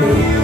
you.